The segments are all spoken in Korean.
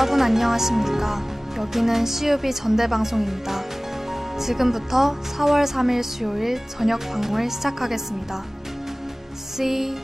안녕하십니까. 여기는 CUB 전대방송입니다. 지금부터 4월 3일 수요일 저녁 방송을 시작하겠습니다. C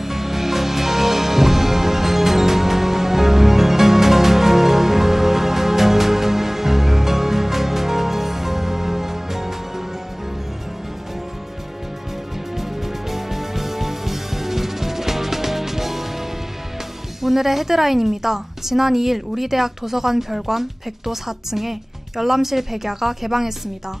오늘의 헤드라인입니다. 지난 2일 우리 대학 도서관 별관 100도 4층에 열람실 백야가 개방했습니다.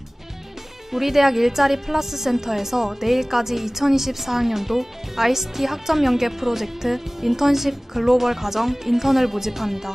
우리 대학 일자리 플러스 센터에서 내일까지 2024학년도 ICT 학점 연계 프로젝트 인턴십 글로벌 과정 인턴을 모집합니다.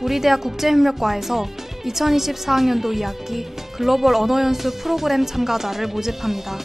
우리 대학 국제협력과에서 2024학년도 2학기 글로벌 언어연수 프로그램 참가자를 모집합니다.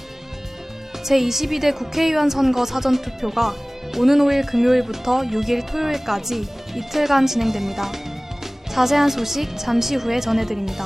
제22대 국회의원 선거 사전투표가 오는 5일 금요일부터 6일 토요일까지 이틀간 진행됩니다. 자세한 소식 잠시 후에 전해드립니다.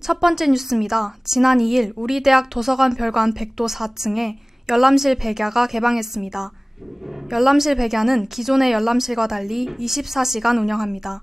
첫 번째 뉴스입니다. 지난 2일 우리 대학 도서관 별관 100도 4층에 열람실 백야가 개방했습니다. 열람실 백야는 기존의 열람실과 달리 24시간 운영합니다.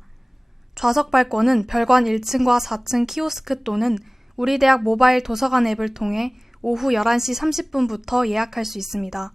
좌석 발권은 별관 1층과 4층 키오스크 또는 우리 대학 모바일 도서관 앱을 통해 오후 11시 30분부터 예약할 수 있습니다.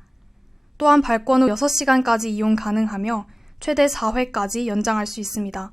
또한 발권 후 6시간까지 이용 가능하며 최대 4회까지 연장할 수 있습니다.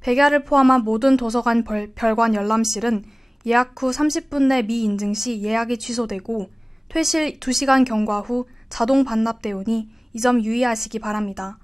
백야를 포함한 모든 도서관 벌- 별관 열람실은 예약 후 30분 내 미인증 시 예약이 취소되고 퇴실 2시간 경과 후 자동 반납되오니 이 점 유의하시기 바랍니다.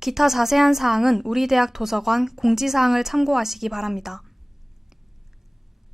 기타 자세한 사항은 우리 대학 도서관 공지사항을 참고하시기 바랍니다.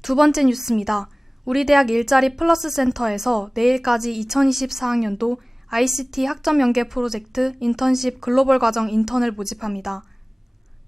두 번째 뉴스입니다. 우리 대학 일자리 플러스 센터에서 내일까지 2024학년도 ICT 학점 연계 프로젝트 인턴십 글로벌 과정 인턴을 모집합니다.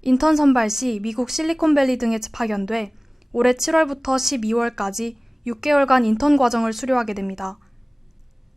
인턴 선발 시 미국 실리콘밸리 등에 파견돼 올해 7월부터 12월까지 6개월간 인턴 과정을 수료하게 됩니다.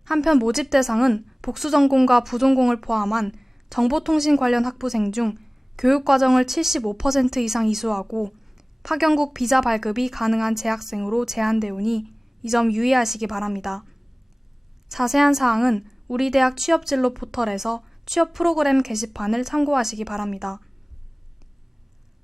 한편 모집 대상은 복수 전공과 부전공을 포함한 정보통신 관련 학부생 중 교육과정을 75% 이상 이수하고 파견국 비자 발급이 가능한 재학생으로 제한되오니 이 점 유의하시기 바랍니다. 자세한 사항은 우리 대학 취업진로 포털에서 취업 프로그램 게시판을 참고하시기 바랍니다.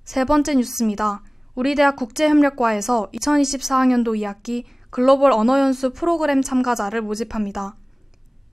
세 번째 뉴스입니다. 우리 대학 국제협력과에서 2024학년도 2학기 글로벌 언어연수 프로그램 참가자를 모집합니다.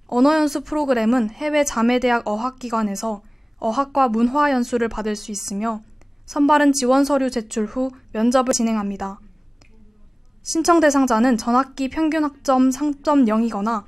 언어연수 프로그램은 해외 자매대학 어학기관에서 어학과 문화 연수를 받을 수 있으며 선발은 지원 서류 제출 후 면접을 진행합니다. 신청 대상자는 전학기 평균 학점 3.0이거나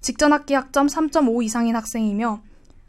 직전 학기 학점 3.5 이상인 학생이며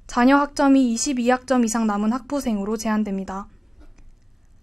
자녀 학점이 22학점 이상 남은 학부생으로 제한됩니다.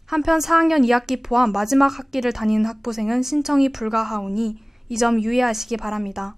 한편 4학년 2학기 포함 마지막 학기를 다니는 학부생은 신청이 불가하오니 이 점 유의하시기 바랍니다.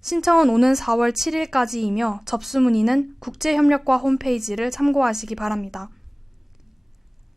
신청은 오는 4월 7일까지이며 접수 문의는 국제협력과 홈페이지를 참고하시기 바랍니다.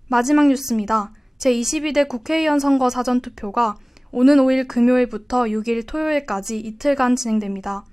마지막 뉴스입니다. 제22대 국회의원 선거 사전투표가 오는 5일 금요일부터 6일 토요일까지 이틀간 진행됩니다.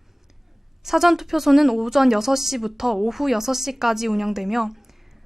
사전투표소는 오전 6시부터 오후 6시까지 운영되며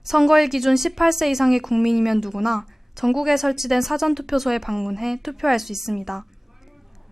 선거일 기준 18세 이상의 국민이면 누구나 전국에 설치된 사전투표소에 방문해 투표할 수 있습니다.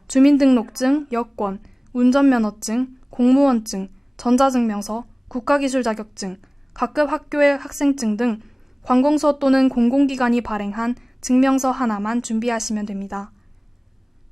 주민등록증, 여권, 운전면허증, 공무원증, 전자증명서, 국가기술 자격증, 각급 학교의 학생증 등 관공서 또는 공공기관이 발행한 증명서 하나만 준비하시면 됩니다.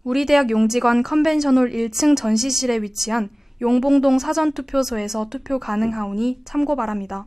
우리 대학 용지관 컨벤션홀 1층 전시실에 위치한 용봉동 사전투표소에서 투표 가능하오니 참고 바랍니다.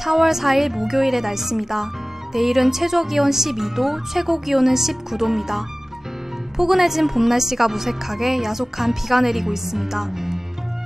4월 4일 목요일의 날씨입니다. 내일은 최저 기온 12도, 최고 기온은 19도입니다. 포근해진 봄 날씨가 무색하게 야속한 비가 내리고 있습니다.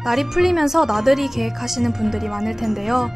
날이 풀리면서 나들이 계획하시는 분들이 많을 텐데요.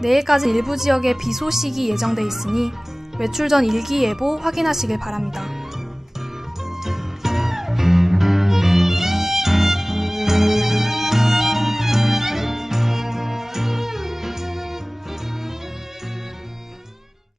내일까지 일부 지역에 비 소식이 예정돼 있으니 외출 전 일기예보 확인하시길 바랍니다.